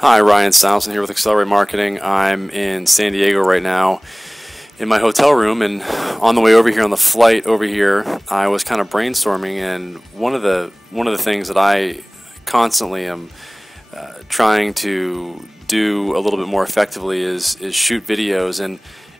Hi, Ryan Steinolfson here with Accelerate Marketing. I'm in San Diego right now in my hotel room, and on the way over here on the flight over here, I was kind of brainstorming, and one of the one of the things that I constantly am uh, trying to do a little bit more effectively is is shoot videos, and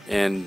and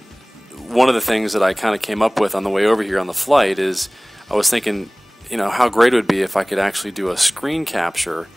one of the things that I kind of came up with on the way over here on the flight is I was thinking, you know, how great it would be if I could actually do a screen capture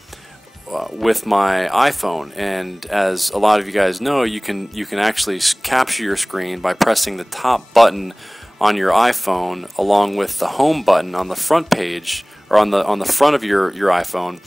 uh, with my iPhone. And as a lot of you guys know, you can you can actually capture your screen by pressing the top button on your iPhone along with the home button on the front page or on the on the front of your your iPhone.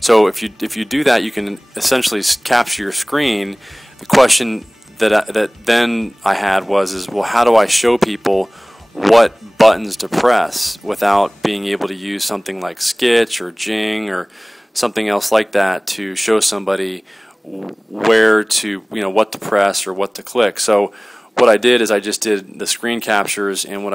So if you if you do that, you can essentially capture your screen. The question that I, that then I had was is well, how do I show people what buttons to press without being able to use something like Skitch or Jing or something else like that to show somebody where to, you know, what to press or what to click. So what I did is I just did the screen captures, and what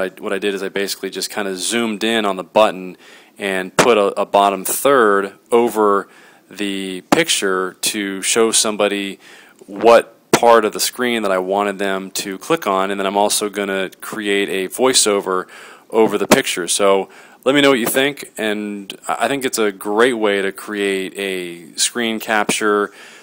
I what I did is I basically just kind of zoomed in on the button and put a, a bottom third over the picture to show somebody what part of the screen that I wanted them to click on, and then I'm also going to create a voiceover over the picture. So let me know what you think, and I think it's a great way to create a screen capture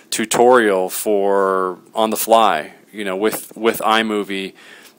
tutorial for on the fly, you know, with with iMovie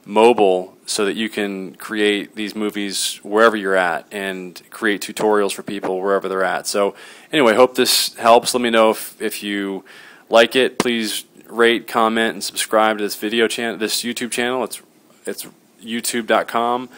mobile so that you can create these movies wherever you're at and create tutorials for people wherever they're at. So anyway, hope this helps. Let me know if, if you like it. Please rate, comment, and subscribe to this video channel, this YouTube channel. It's it's youtube.com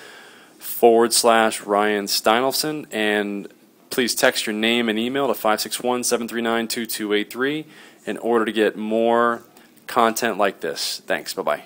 forward slash Ryan Steinolfson. And please text your name and email to 561 739 2283 in order to get more content like this. Thanks. Bye bye.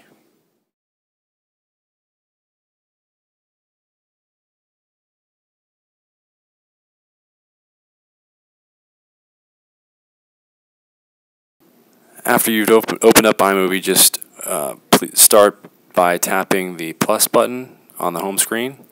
After you've opened up iMovie, just uh, start by tapping the plus button on the home screen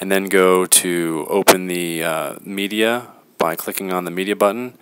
and then go to open the uh, media by clicking on the media button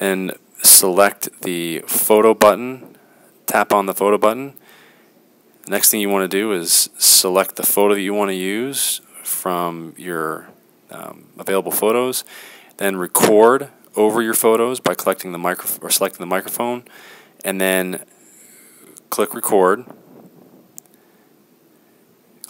and select the photo button tap on the photo button. Next thing you want to do is select the photo that you want to use from your um, available photos then record over your photos by collecting the micro or selecting the microphone and then click record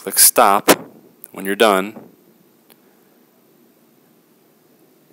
click stop when you're done,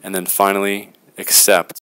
and then finally accept.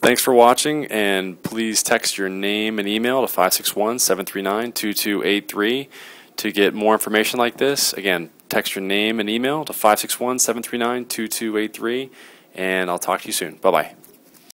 Thanks for watching, and please text your name and email to 561 739 2283 to get more information like this. Again, text your name and email to 561 739 2283, and I'll talk to you soon. Bye bye.